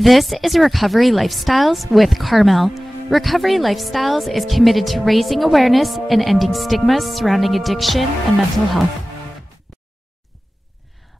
This is Recovery Lifestyles with Carmel. Recovery Lifestyles is committed to raising awareness and ending stigmas surrounding addiction and mental health.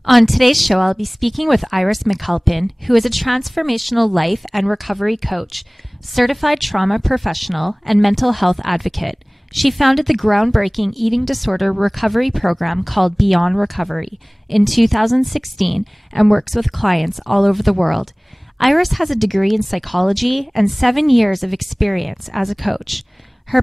On today's show, I'll be speaking with Iris McAlpin, who is a transformational life and recovery coach, certified trauma professional, and mental health advocate. She founded the groundbreaking eating disorder recovery program called Beyond Recovery in 2016 and works with clients all over the world. Iris has a degree in psychology and seven years of experience as a coach. Her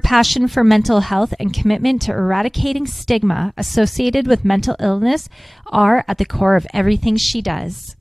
passion for mental health and commitment to eradicating stigma associated with mental illness are at the core of everything she does.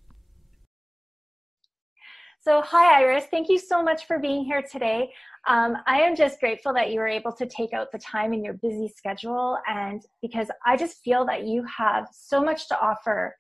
So, hi, Iris. Thank you so much for being here today. Um, I am just grateful that you were able to take out the time in your busy schedule, and because I just feel that you have so much to offer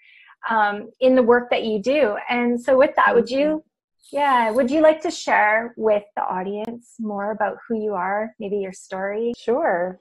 um, in the work that you do. And so, with that, would you, yeah, would you like to share with the audience more about who you are, maybe your story? Sure.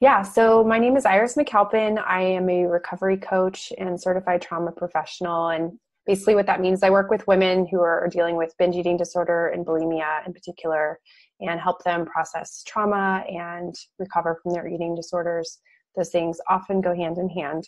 Yeah, so my name is Iris McAlpin. I am a recovery coach and certified trauma professional. And basically, what that means, I work with women who are dealing with binge eating disorder and bulimia in particular, and help them process trauma and recover from their eating disorders. Those things often go hand in hand.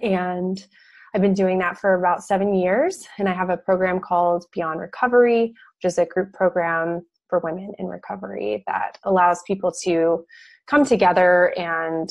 And I've been doing that for about seven years. And I have a program called Beyond Recovery, which is a group program for women in recovery that allows people to come together and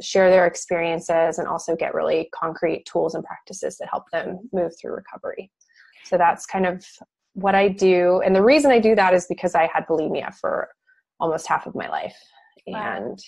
share their experiences and also get really concrete tools and practices that help them move through recovery. So that's kind of what I do. And the reason I do that is because I had bulimia for almost half of my life. Wow. And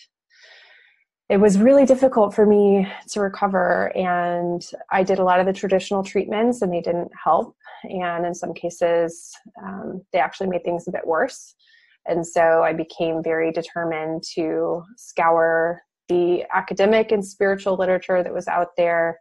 it was really difficult for me to recover and i did a lot of the traditional treatments and they didn't help. And in some cases um, they actually made things a bit worse. And so i became very determined to scour the academic and spiritual literature that was out there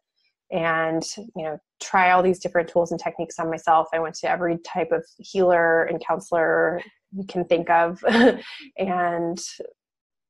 and you know try all these different tools and techniques on myself. I went to every type of healer and counselor you can think of and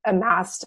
amassed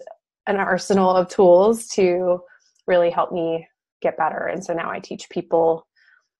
an arsenal of tools to really help me get better. And so now I teach people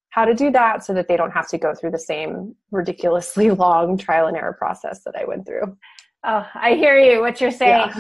how to do that so that they don't have to go through the same ridiculously long trial and error process that I went through. Oh, I hear you what you're saying.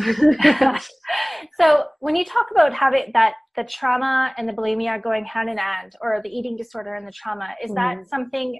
Yeah. so when you talk about having that the trauma and the bulimia going hand in hand or the eating disorder and the trauma, is mm-hmm. that something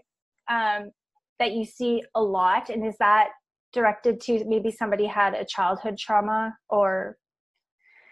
um, that you see a lot and is that directed to maybe somebody had a childhood trauma or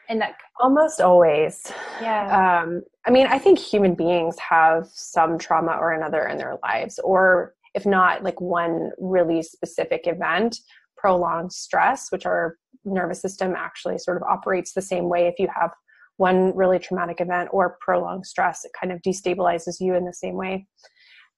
and that almost always. Yeah. Um, i mean i think human beings have some trauma or another in their lives or if not like one really specific event prolonged stress which our nervous system actually sort of operates the same way. If you have one really traumatic event or prolonged stress it kind of destabilizes you in the same way.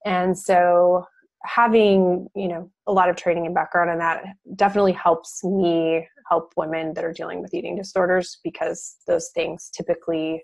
And so having you know a lot of training and background on that definitely helps me help women that are dealing with eating disorders because those things typically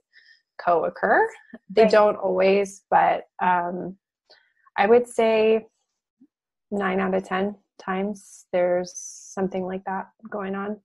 co-occur. They right. don't always but um, i would say nine out of ten times there's something like that going on.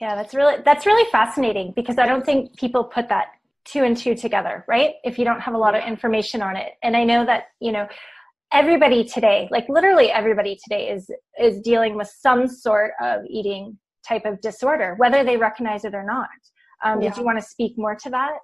Yeah that's really that's really fascinating because i don't think people put that two and two together right? If you don't have a lot of information on it. And i know that you know everybody today like literally everybody today is is dealing with some sort of eating type of disorder whether they recognize it or not. Um, yeah. did you want to speak more to that?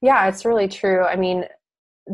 Yeah it's really true. I mean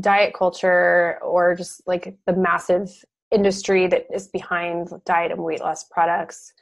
diet culture or just like the massive industry that is behind diet and weight loss products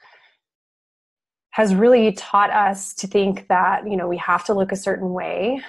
has really taught us to think that you know we have to look a certain way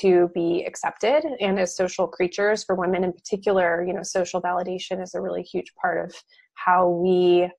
to be accepted. And as social creatures for women in particular you know social validation is a really huge part of how we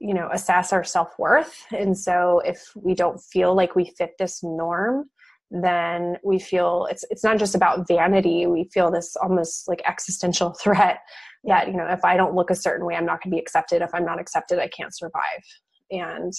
you know assess our self-worth. And so if we don't feel like we fit this norm then we feel it's it's not just about vanity. We feel this almost like existential threat that you know if i don't look a certain way i'm not going to be accepted. If i'm not accepted i can't survive. And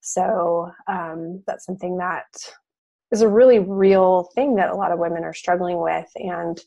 so um, that's something that is a really real thing that a lot of women are struggling with. And,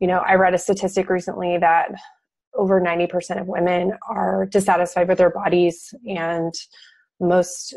you know, I read a statistic recently that over 90% of women are dissatisfied with their bodies and most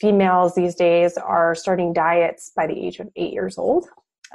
females these days are starting diets by the age of eight years old.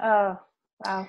Oh, wow.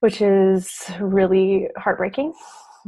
which is really heartbreaking.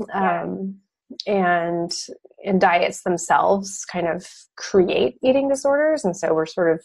Yeah. Um, and and diets themselves kind of create eating disorders, and so we're sort of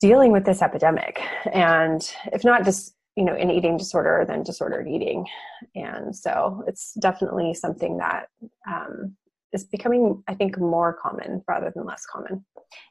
dealing with this epidemic. And if not just you know an eating disorder, then disordered eating. And so it's definitely something that um, is becoming, I think, more common rather than less common.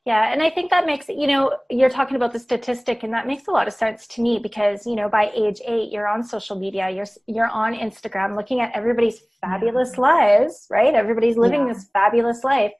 Yeah, and I think that makes you know you're talking about the statistic, and that makes a lot of sense to me because you know by age eight you're on social media, you're you're on Instagram, looking at everybody's fabulous lives, right? Everybody's living Yeah. this fabulous life,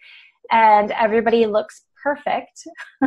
and everybody looks perfect,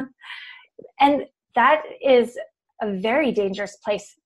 and that is a very dangerous place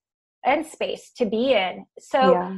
and space to be in. So. yeah.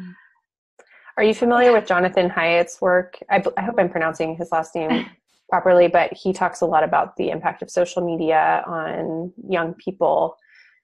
Are you familiar with Jonathan Hyatt's work? I, b- I hope I'm pronouncing his last name properly, but he talks a lot about the impact of social media on young people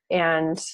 and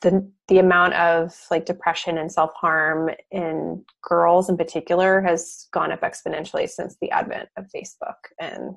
the the amount of like depression and self harm in girls in particular has gone up exponentially since the advent of Facebook. And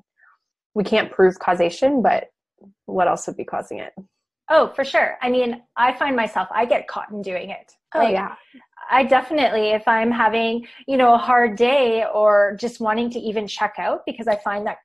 we can't prove causation, but what else would be causing it? Oh, for sure. I mean, I find myself, I get caught in doing it. Oh, Like, yeah. I definitely, if I'm having, you know, a hard day or just wanting to even check out, because I find that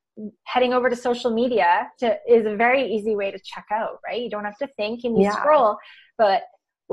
heading over to social media to, is a very easy way to check out, right? You don't have to think and you Yeah. scroll. But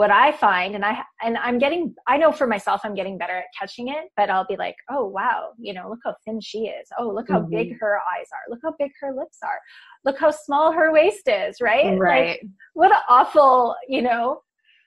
what I find, and I and I'm getting, I know for myself, I'm getting better at catching it. But I'll be like, oh wow, you know, look how thin she is. Oh, look how big mm-hmm. her eyes are. Look how big her lips are. Look how small her waist is. Right? Like, Right. what an awful, you know.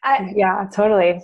I, yeah totally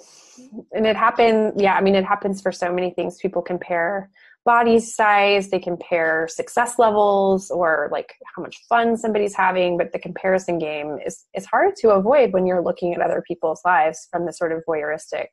and it happened yeah i mean it happens for so many things people compare body size they compare success levels or like how much fun somebody's having but the comparison game is is hard to avoid when you're looking at other people's lives from the sort of voyeuristic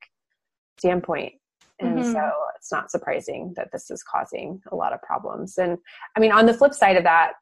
standpoint and Mhm. so it's not surprising that this is causing a lot of problems and i mean on the flip side of that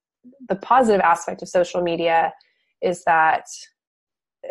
the positive aspect of social media is that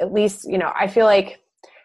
at least you know i feel like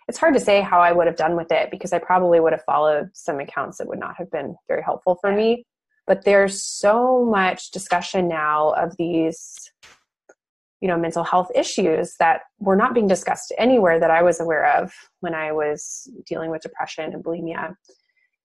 it's hard to say how i would have done with it because i probably would have followed some accounts that would not have been very helpful for me. But there's so much discussion now of these you know mental health issues that were not being discussed anywhere that i was aware of when i was dealing with depression and bulimia.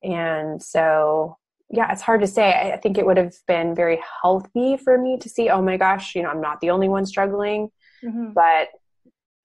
And so yeah it's hard to say. I think it would have been very healthy for me to see oh my gosh you know i'm not the only one struggling. Mhm. but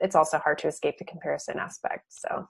it's also hard to escape the comparison aspect so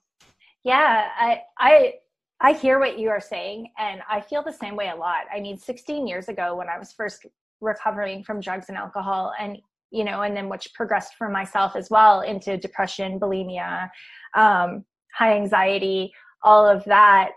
Yeah, I I I hear what you are saying and I feel the same way a lot. I mean, 16 years ago when I was first recovering from drugs and alcohol and you know, and then which progressed for myself as well into depression, bulimia, um, high anxiety, all of that.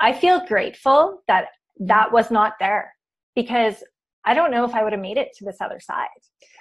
I feel grateful that that was not there because I don't know if I would have made it to this other side.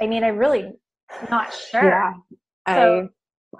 I mean, I'm really not sure. yeah So-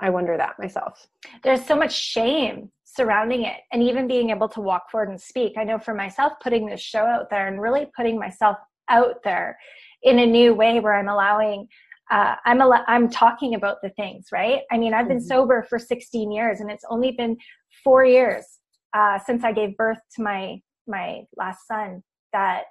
i i wonder that myself. there's so much shame surrounding it and even being able to walk forward and speak. I know for myself putting this show out there and really putting myself out there in a new way where i'm allowing uh, i'm al- i'm talking about the things right? I mean i've been Mhm. sober for 16 years and it's only been four years uh, since i gave birth to my my last son that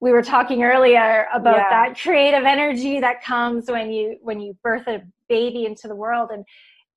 we were talking earlier about Yeah. that creative energy that comes when you when you birth a baby into the world. And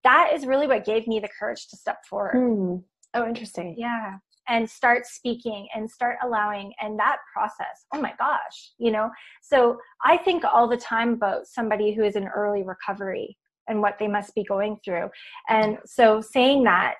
that is really what gave me the courage to step forward. Hmm. oh interesting. Yeah. And start speaking and start allowing and that process. Oh my gosh you know? So i think all the time about somebody who is in early recovery and what they must be going through. And so saying that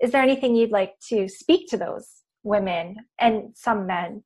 is there anything you'd like to speak to those women and some men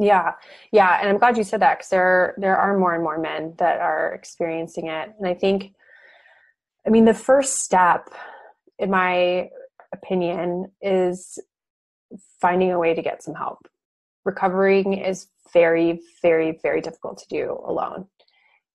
Yeah, yeah, and I'm glad you said that because there there are more and more men that are experiencing it, and I think, I mean, the first step, in my opinion, is finding a way to get some help. Recovering is very, very, very difficult to do alone,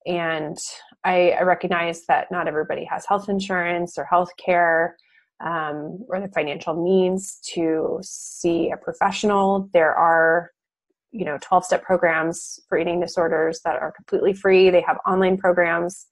and I, I recognize that not everybody has health insurance or health care. Um, or the financial means to see a professional. There are you know 12 step programs for eating disorders that are completely free they have online programs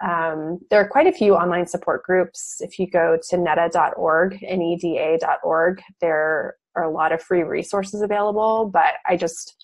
um, there are quite a few online support groups if you go to neda.org neda.org there are a lot of free resources available but i just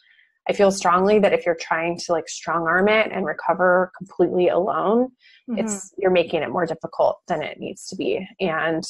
I feel strongly that if you're trying to like strong arm it and recover completely alone, mm-hmm. it's you're making it more difficult than it needs to be. And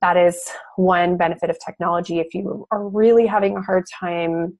that is one benefit of technology. If you are really having a hard time,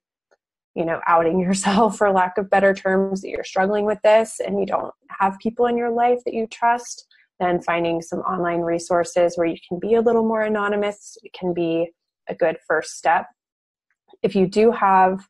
you know, outing yourself for lack of better terms that you're struggling with this and you don't have people in your life that you trust, then finding some online resources where you can be a little more anonymous can be a good first step. If you do have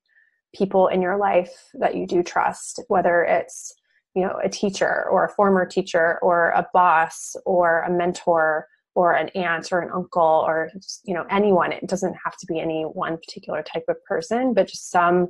people in your life that you do trust, whether it's you know a teacher or a former teacher or a boss or a mentor or an aunt or an uncle or you know anyone. It doesn't have to be any one particular type of person but just some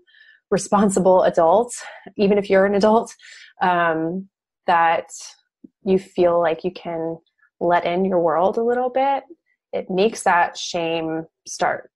responsible adult even if you're an adult um, that you feel like you can let in your world a little bit. It makes that shame start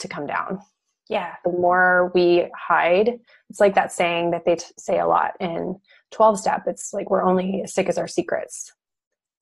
to come down. Yeah. The more we hide it's like that saying that they t- say a lot in 12 step. It's like we're only as sick as our secrets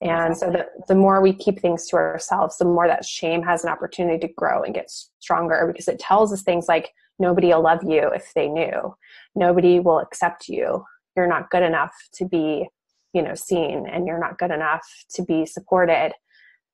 and so the, the more we keep things to ourselves the more that shame has an opportunity to grow and get stronger because it tells us things like nobody will love you if they knew. Nobody will accept you. You're not good enough to be you know seen and you're not good enough to be supported.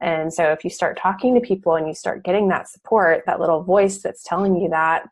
And so if you start talking to people and you start getting that support, that little voice that's telling you that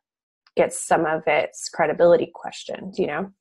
gets some of its credibility questioned, you know?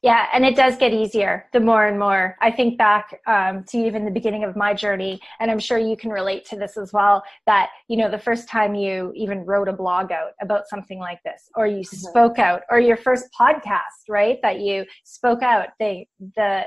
Yeah, and it does get easier the more and more. I think back um, to even the beginning of my journey, and I'm sure you can relate to this as well. That you know, the first time you even wrote a blog out about something like this, or you mm-hmm. spoke out, or your first podcast, right? That you spoke out. They the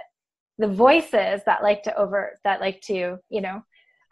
the voices that like to over that like to you know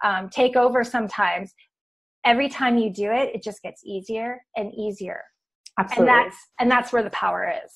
um, take over sometimes every time you do it it just gets easier and easier Absolutely. and that's and that's where the power is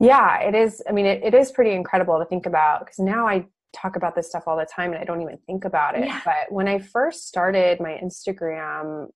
yeah it is i mean it, it is pretty incredible to think about because now i talk about this stuff all the time and i don't even think about it yeah. but when i first started my instagram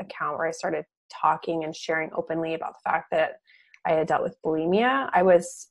account where i started talking and sharing openly about the fact that i had dealt with bulimia i was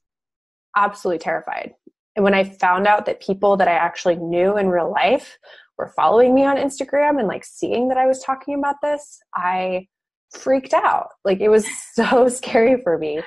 absolutely terrified and when I found out that people that I actually knew in real life were following me on Instagram and like seeing that I was talking about this, I freaked out. Like it was so scary for me.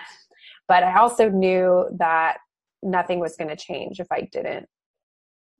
But I also knew that nothing was going to change if I didn't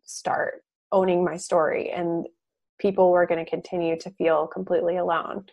start owning my story and people were going to continue to feel completely alone.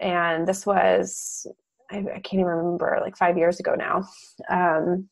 And this was, I, I can't even remember, like five years ago now. Um,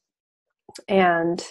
and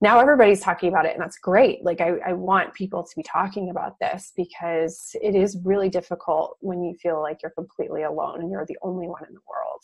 now everybody's talking about it and that's great like I, I, want people to be talking about this because it is really difficult when you feel like you're completely alone and you're the only one in the world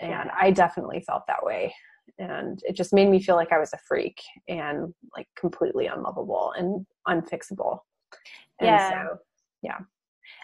and i definitely felt that way. And it just made me feel like i was a freak and like completely unlovable and unfixable. And yeah. so, yeah.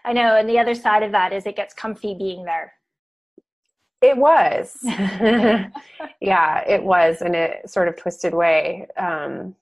I know and the other side of that is it gets comfy being there. It was. yeah, it was in a sort of twisted way. Um,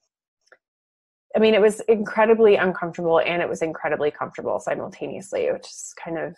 I mean, it was incredibly uncomfortable and it was incredibly comfortable simultaneously, which is kind of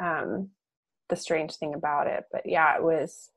um, the strange thing about it. But yeah, it was.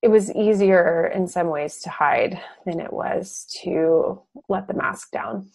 It was easier in some ways to hide than it was to let the mask down.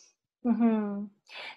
Mm-hmm.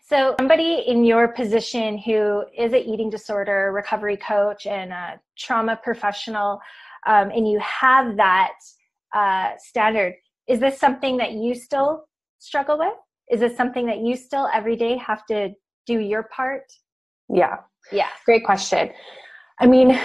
So, somebody in your position who is an eating disorder recovery coach and a trauma professional, um, and you have that uh, standard, is this something that you still struggle with? Is this something that you still every day have to do your part? Yeah. Yeah. Great question. I mean,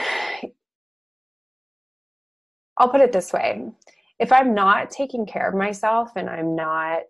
I'll put it this way if I'm not taking care of myself and I'm not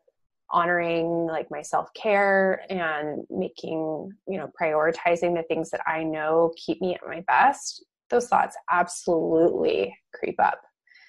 honoring like my self-care and making you know prioritizing the things that i know keep me at my best those thoughts absolutely creep up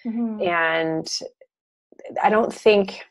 mm-hmm. and i don't think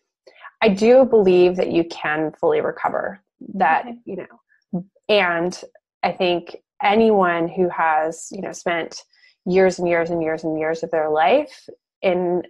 i do believe that you can fully recover that okay. you know and i think anyone who has you know spent years and years and years and years of their life in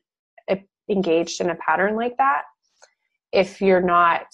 engaged in a pattern like that if you're not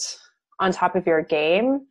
on top of your game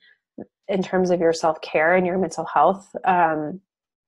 in terms of your self-care and your mental health um,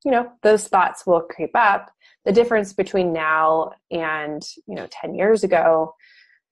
you know those thoughts will creep up. The difference between now and you know 10 years ago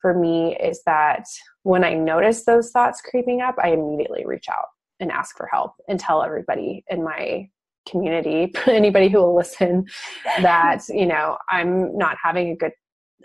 for me is that when i notice those thoughts creeping up i immediately reach out and ask for help and tell everybody in my community, anybody who will listen, that, you know, I'm not having a good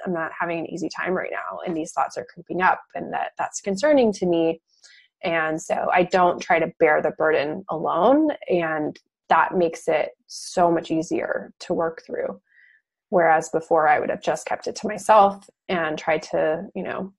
I'm not having an easy time right now and these thoughts are creeping up and that that's concerning to me. And so I don't try to bear the burden alone and that makes it so much easier to work through. Whereas before I would have just kept it to myself and tried to, you know,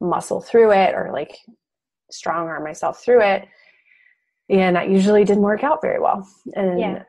muscle through it or like strong arm myself through it. And that usually didn't work out very well. And yeah.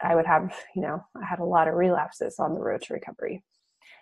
I would have, you know, I had a lot of relapses on the road to recovery.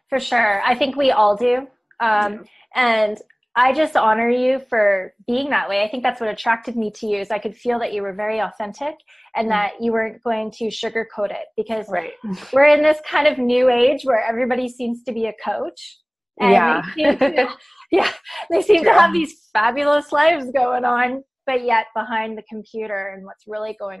For sure. I think we all do. Um, and I just honor you for being that way. I think that's what attracted me to you is I could feel that you were very authentic and mm. that you weren't going to sugarcoat it because right. we're in this kind of new age where everybody seems to be a coach. And yeah. They to, yeah. They seem to have these fabulous lives going on, but yet behind the computer and what's really going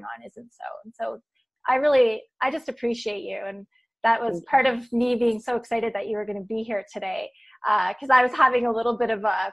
on isn't so. And so I really, I just appreciate you. And that was part of me being so excited that you were going to be here today because uh, I was having a little bit of a, I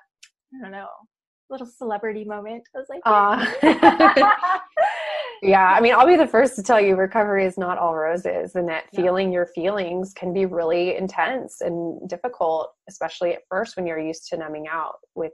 don't know, little celebrity moment. I was like, uh, yeah, I mean, I'll be the first to tell you recovery is not all roses and that feeling your feelings can be really intense and difficult, especially at first when you're used to numbing out with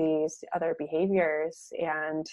these other behaviors. And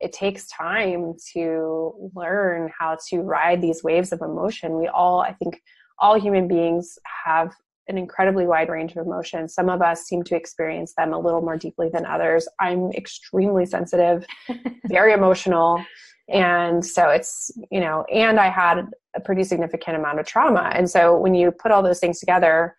it takes time to learn how to ride these waves of emotion. We all, I think, all human beings have an incredibly wide range of emotions. Some of us seem to experience them a little more deeply than others. I'm extremely sensitive, very emotional. And so it's, you know, and I had a pretty significant amount of trauma. And so when you put all those things together,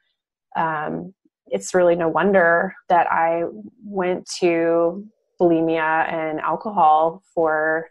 um, it's really no wonder that I went to bulimia and alcohol for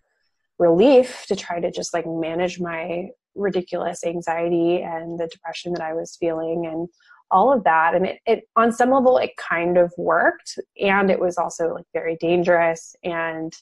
relief to try to just like manage my ridiculous anxiety and the depression that I was feeling and all of that. And it, it on some level it kind of worked and it was also like very dangerous and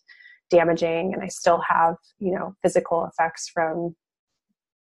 damaging and I still have, you know, physical effects from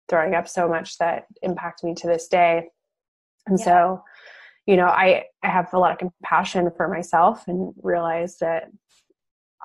throwing up so much that impact me to this day. And yeah. so, you know, I, I have a lot of compassion for myself and realize that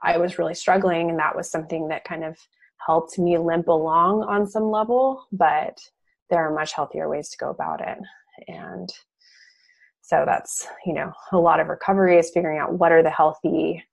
I was really struggling and that was something that kind of helped me limp along on some level, but there are much healthier ways to go about it. And so that's, you know, a lot of recovery is figuring out what are the healthy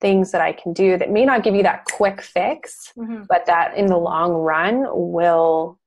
things that I can do that may not give you that quick fix, mm-hmm. but that in the long run will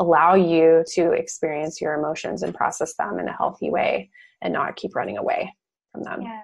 allow you to experience your emotions and process them in a healthy way and not keep running away from them. Yeah.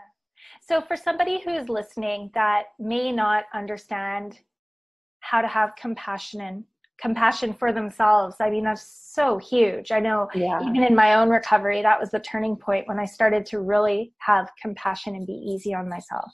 So, for somebody who's listening that may not understand how to have compassion and compassion for themselves. I mean, that's so huge. I know yeah. even in my own recovery, that was the turning point when I started to really have compassion and be easy on myself.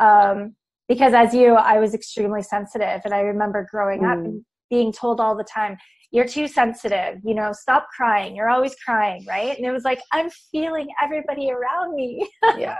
Um, because as you, I was extremely sensitive. And I remember growing mm. up being told all the time, you're too sensitive, you know, stop crying. You're always crying, right? And it was like, I'm feeling everybody around me. yes.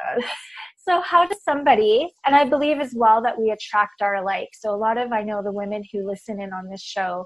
So, how does somebody, and I believe as well that we attract our like. So, a lot of I know the women who listen in on this show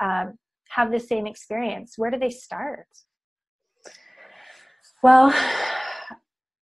um, have the same experience. Where do they start? Well,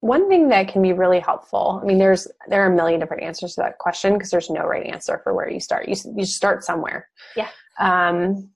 one thing that can be really helpful. I mean, there's there are a million different answers to that question because there's no right answer for where you start. You you start somewhere. Yeah. Um,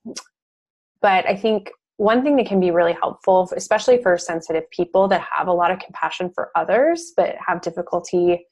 but I think one thing that can be really helpful, especially for sensitive people that have a lot of compassion for others, but have difficulty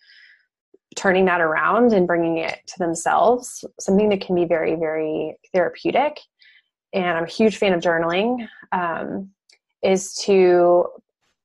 turning that around and bringing it to themselves, something that can be very, very therapeutic. And I'm a huge fan of journaling, um, is to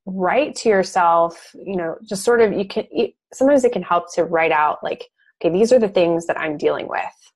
write to yourself, you know, just sort of, you can, sometimes it can help to write out, like, okay, these are the things that I'm dealing with,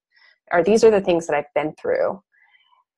or these are the things that I've been through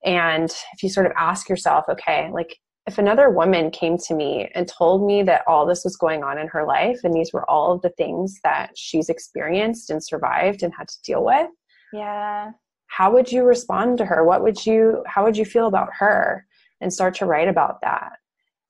and if you sort of ask yourself, okay, like if another woman came to me and told me that all this was going on in her life and these were all of the things that she's experienced and survived and had to deal with, yeah. How would you respond to her? What would you how would you feel about her? And start to write about that.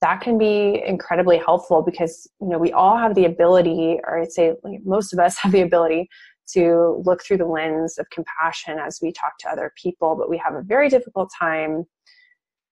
That can be incredibly helpful because you know we all have the ability, or I'd say like most of us have the ability to look through the lens of compassion as we talk to other people, but we have a very difficult time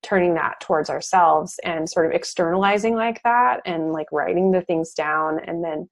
turning that towards ourselves and sort of externalizing like that and like writing the things down and then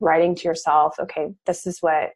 writing to yourself, okay, this is what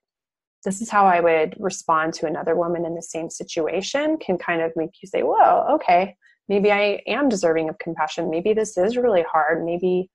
this is how I would respond to another woman in the same situation can kind of make you say, whoa, okay, maybe I am deserving of compassion. Maybe this is really hard. Maybe,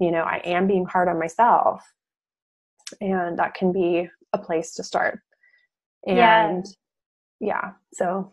you know, I am being hard on myself. And that can be a place to start. And yeah, yeah so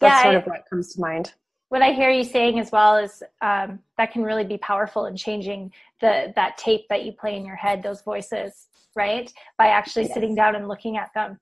that's yeah, sort of what comes to mind what I hear you saying as well is um, that can really be powerful in changing the that tape that you play in your head, those voices, right? By actually yes. sitting down and looking at them,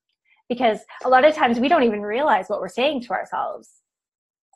because a lot of times we don't even realize what we're saying to ourselves.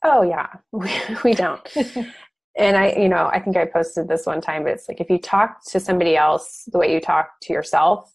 Oh yeah, we, we don't. and I, you know, I think I posted this one time, but it's like if you talk to somebody else the way you talk to yourself,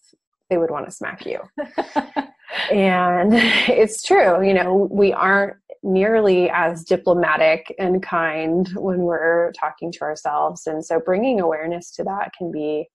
they would want to smack you. and it's true, you know, we aren't nearly as diplomatic and kind when we're talking to ourselves. And so bringing awareness to that can be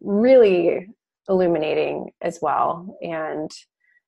really illuminating as well. And,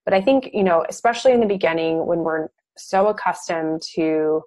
but I think, you know, especially in the beginning when we're so accustomed to,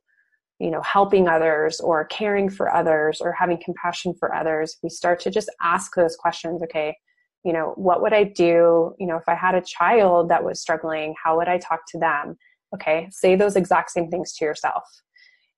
you know, helping others or caring for others or having compassion for others, we start to just ask those questions. Okay, you know, what would I do? You know, if I had a child that was struggling, how would I talk to them? Okay, say those exact same things to yourself.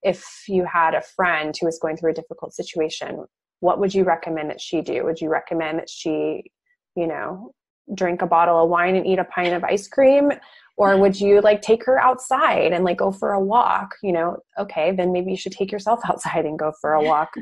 If you had a friend who was going through a difficult situation, what would you recommend that she do? Would you recommend that she, you know, drink a bottle of wine and eat a pint of ice cream? Or would you like take her outside and like go for a walk? You know, okay, then maybe you should take yourself outside and go for a walk.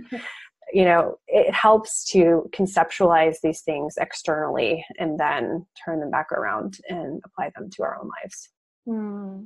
You know, it helps to conceptualize these things externally and then turn them back around and apply them to our own lives. Hmm.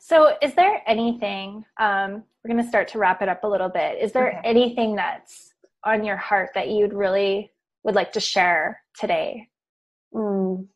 So, is there anything, um, we're going to start to wrap it up a little bit. Is there okay. anything that's on your heart that you'd really would like to share today? Mm.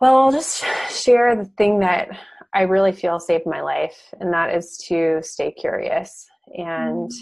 Well, I'll just share the thing that I really feel saved my life, and that is to stay curious and mm.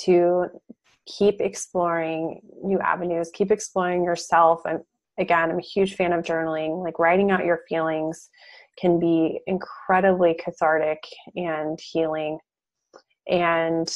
To keep exploring new avenues, keep exploring yourself. And again, I'm a huge fan of journaling, like writing out your feelings can be incredibly cathartic and healing. And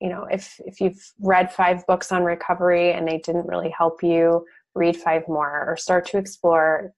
you know, if if you've read five books on recovery and they didn't really help you, read five more or start to explore,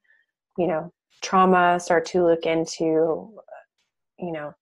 you know, trauma, start to look into you know,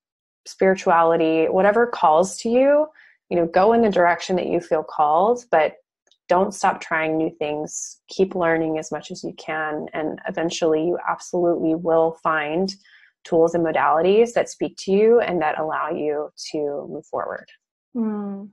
spirituality, whatever calls to you, you know, go in the direction that you feel called, but don't stop trying new things. Keep learning as much as you can and eventually you absolutely will find tools and modalities that speak to you and that allow you to move forward. Mm.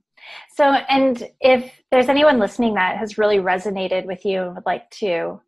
so and if there's anyone listening that has really resonated with you and would like to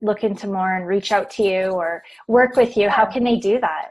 look into more and reach out to you or work with you how can they do that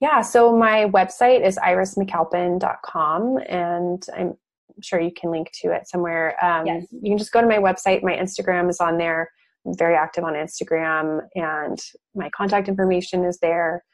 yeah, so my website is irismcalpin.com and I'm sure you can link to it somewhere. Um, yes. You can just go to my website. My Instagram is on there. I'm very active on Instagram, and my contact information is there.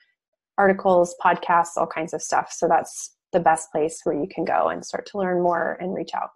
Articles, podcasts, all kinds of stuff. So that's the best place where you can go and start to learn more and reach out.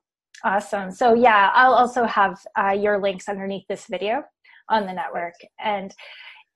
Awesome. So yeah, I'll also have uh, your links underneath this video on the network. And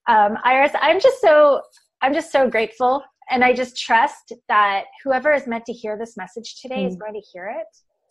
um, Iris, I'm just so I'm just so grateful and I just trust that whoever is meant to hear this message today mm. is going to hear it.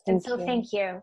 Thank and so you. thank you.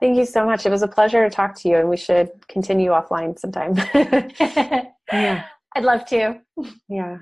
Thank you so much. It was a pleasure to talk to you and we should continue offline sometime. yeah. I'd love to. Yeah.